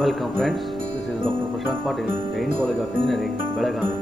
Welcome friends, this is Dr. Prashant Patil, Jain College of Engineering, Belagavi.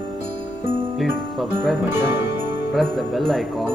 Please subscribe my channel, press the bell icon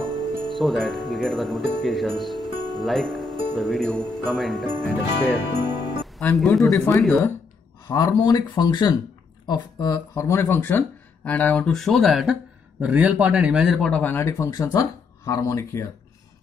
so that you get the notifications, like the video, comment and share. I am going to define the harmonic function of a harmonic function and I want to show that the real part and imaginary part of analytic functions are harmonic here.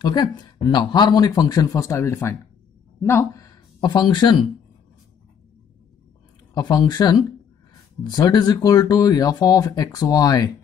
Okay. Now harmonic function first I will define. Now a function a function z is equal to f of xy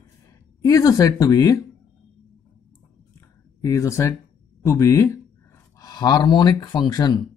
is said to be is said to be harmonic function.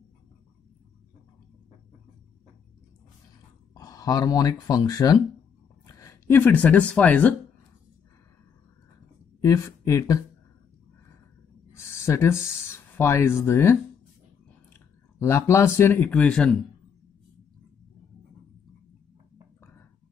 Harmonic function. If it satisfies if it satisfies the Laplacian equation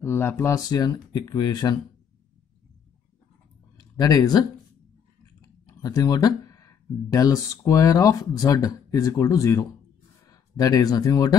Laplacian equation. That is nothing but del square of z is equal to 0 that is nothing but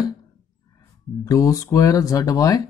dou square z by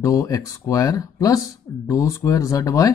dou x square plus dou square z by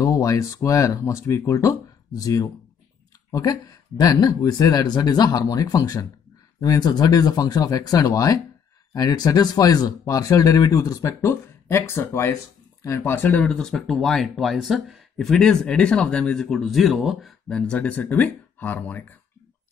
dou y square must be equal to 0 okay? Then we say that z is a harmonic function. That means z is a function of x and y and it satisfies partial derivative with respect to x twice and partial derivative with respect to y twice. If it is addition of them is equal to 0 then z is said to be harmonic.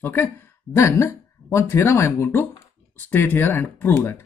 Okay? Then one theorem i am going to state here and prove that.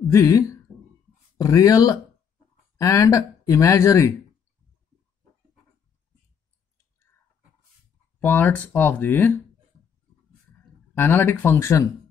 The real and imaginary parts of the analytic function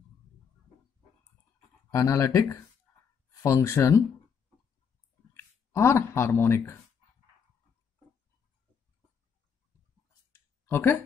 analytic function are harmonic. Okay?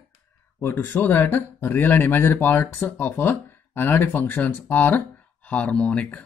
We to show that real and imaginary parts of a analytic functions are harmonic.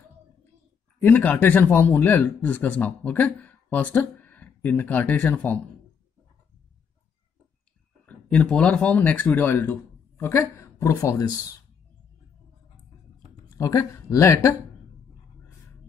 In cartesian form only i'll discuss now. Okay? First in cartesian form. In polar form next video i will do. Okay? Proof of this. Okay? Let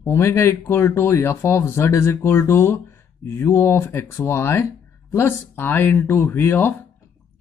omega equal to f of z is equal to u of xy plus i into v of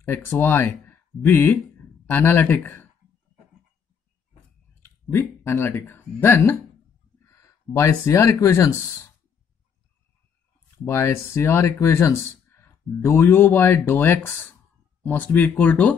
xy. Be analytic. Be analytic. Then by CR equations by CR equations dou u by dou x must be equal to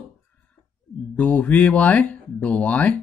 dou v by dou y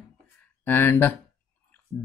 and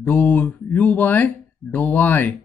dou u by dou y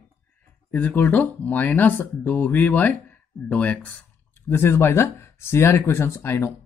is equal to minus dou v by dou x this is by the CR equations I know.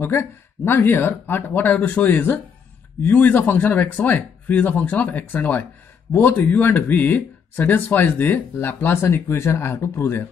Okay? Now here at what I have to show is u is a function of xy v is a function of x and y. Both u and v satisfies the Laplacian equation I have to prove there.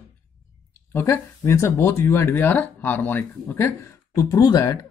Okay, means both u and v are harmonic. Okay, to prove that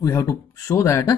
we have to show that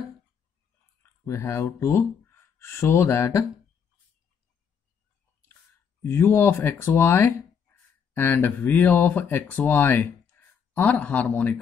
we have to show that u of xy and v of xy are harmonic.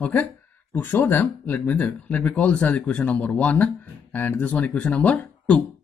Okay? To show them let me let me call this as equation number 1 and this one equation number 2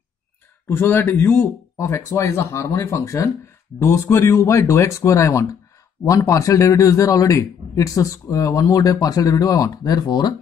to show that u of xy is a harmonic function dou square u by dou x square i want. One partial derivative is there already. It's a, uh, one more partial derivative i want. Therefore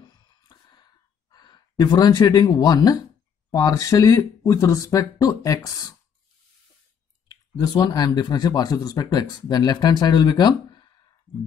differentiating one partially with respect to x. This one i am differentiating partially with respect to x. Then left hand side will become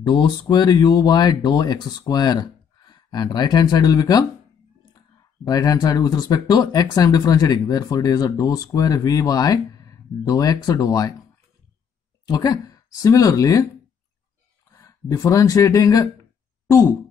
dou square u by dou x square. And right hand side will become right hand side with respect to x I am differentiating. Therefore it is a dou square v by dou x dou y. Okay? Similarly differentiating 2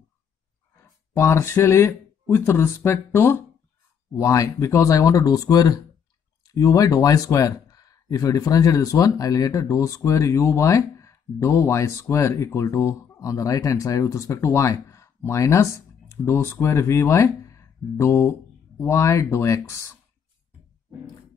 partially with respect to y. Because I want to dou square u by dou y square. If you differentiate this one I will get a dou square u by dou y square equal to on the right hand side with respect to y minus dou square v by dou y dou x.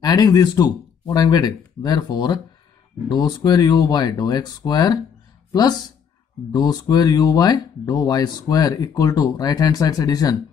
Adding these two what i'm getting? Therefore dou square u by dou x square plus dou square u by dou y square equal to right hand side's addition.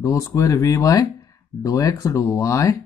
Dou square v by dou x dou y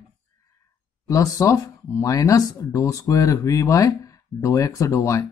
plus of minus dou square v by dou x dou y.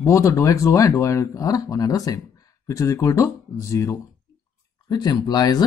Both dou x dou y dou y are one and the same, which is equal to zero, which implies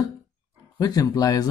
which implies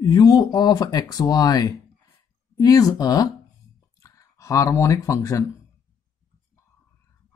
u of xy is a harmonic function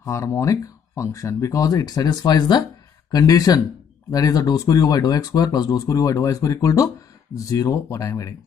harmonic function because it satisfies the condition that is the dou square u by dou x square plus dou square u by dou y square equal to 0 what I am getting.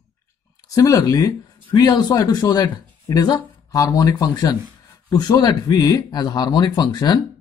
Similarly, we also have to show that it is a harmonic function. To show that v as a harmonic function,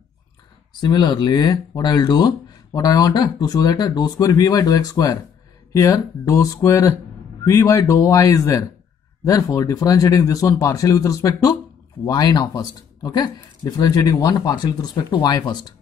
similarly what I will do, what I want to show that dou square v by dou x square. Here dou square v by dou y is there. Therefore, differentiating this one partially with respect to y now first. Okay, differentiating one partially with respect to y first.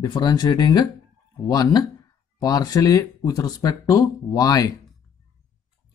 Differentiating one partially with respect to y.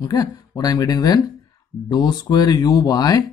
Okay, what I am getting then? Dou square u by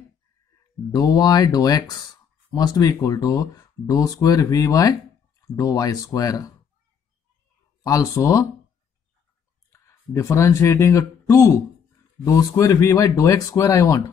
dou y dou x must be equal to dou square v by dou y square. Also, differentiating 2 dou square v by dou x square I want.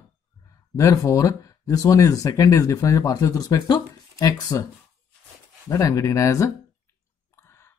Therefore, this one is second is differential partial with respect to x. That I am getting as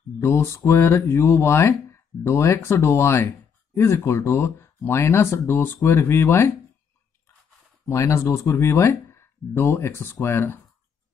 dou square u by dou x dou y is equal to minus dou square v by minus dou square v by dou x square.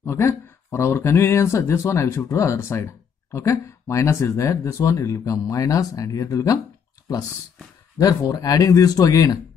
Okay. For our convenience, this one I will shift to the other side. Okay. Minus is there. This one it will become minus and here it will become plus. Therefore, adding these two again,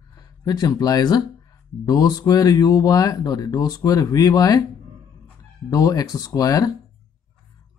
which implies dou square u by sorry, dou square v by dou x square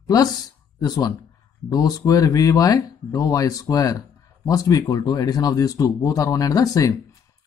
plus this one dou square v by dou y square must be equal to addition of these two. Both are one and the same.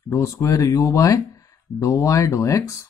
Dou square u by dou y dou x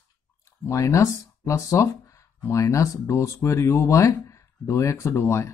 minus plus of minus dou square u by dou x dou y.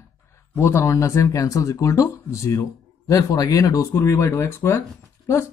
Both are one and the same cancels equal to 0. Therefore, again dou square v by dou x square plus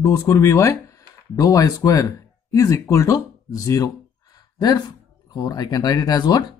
dou square v by dou y square is equal to 0. Therefore, I can write it as what?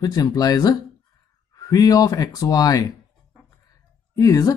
Which implies v of xy is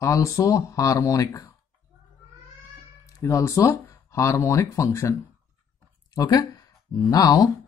also harmonic. Is also harmonic function. Okay. Now,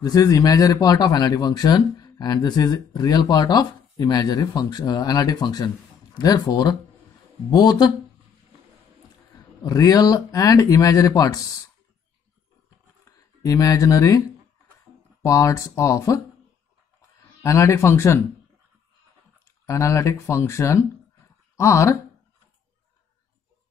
this is imaginary part of analytic function and this is real part of imaginary function uh, analytic function therefore both real and imaginary parts imaginary parts of analytic function. Analytic function are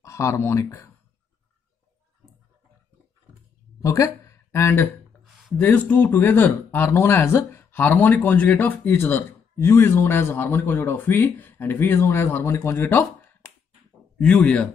harmonic. Okay? And these two together are known as harmonic conjugate of each other. U is known as harmonic conjugate of v and v is known as harmonic conjugate of u here.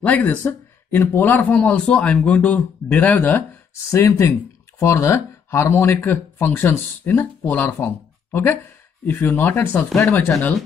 Like this in polar form also i am going to derive the same thing for the harmonic functions in polar form okay? If you not yet subscribed to my channel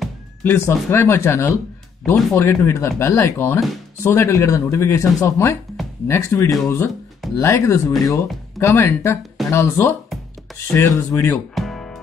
please subscribe my channel. Don't forget to hit the bell icon so that you'll get the notifications of my next videos. Like this video comment and also share this video.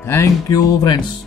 Thank you friends